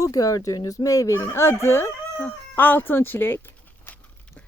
Bu gördüğünüz meyvenin adı altın çilek.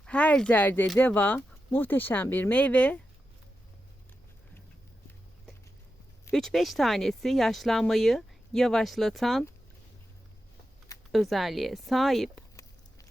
Her zerde deva. Muhteşem bir meyve. 3-5 tanesi yaşlanmayı yavaşlatan özelliğe sahip.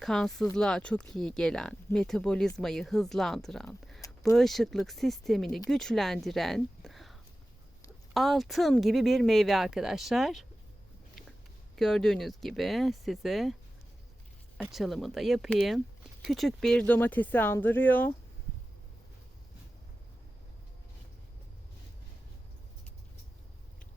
Kansızlığa çok iyi gelen, metabolizmayı hızlandıran, bağışıklık sistemini güçlendiren altın gibi bir meyve arkadaşlar. Gördüğünüz gibi size açılımı da yapayım. Küçük bir domatesi andırıyor.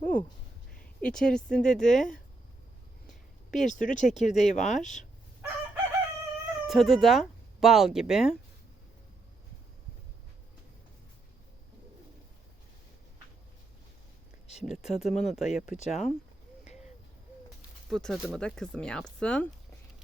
Uh, içerisinde de bir sürü çekirdeği var. Tadı da bal gibi. Şimdi tadımını da yapacağım. Bu tadımı da kızım yapsın.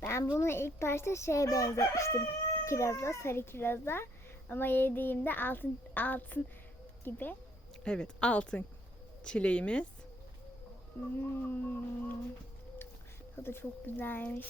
Ben bunu ilk başta şeye benzetmiştim. Kiraza, sarı kiraza. Ama yediğimde altın altın gibi. Evet, altın çileğimiz. Hmm. Tadı çok güzelmiş.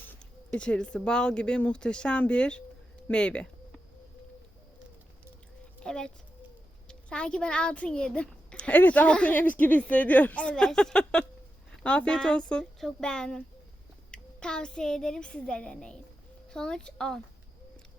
İçerisi bal gibi muhteşem bir meyve. Evet. Sanki ben altın yedim. Evet, altın yemiş gibi hissediyoruz. Evet. Afiyet Ben- olsun. çok beğendim. Tavsiye ederim siz de deneyin. Sonuç 10.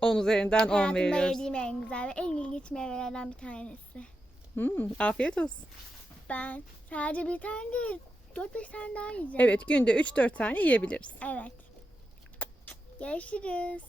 10 üzerinden 10 Hayatımda veriyoruz. yediğim en güzel ve en ilginç meyvelerden bir tanesi. Hmm, afiyet olsun. Ben sadece bir tane değil, 4-5 tane daha yiyeceğim. Evet, günde 3-4 tane yiyebiliriz. Evet. Görüşürüz.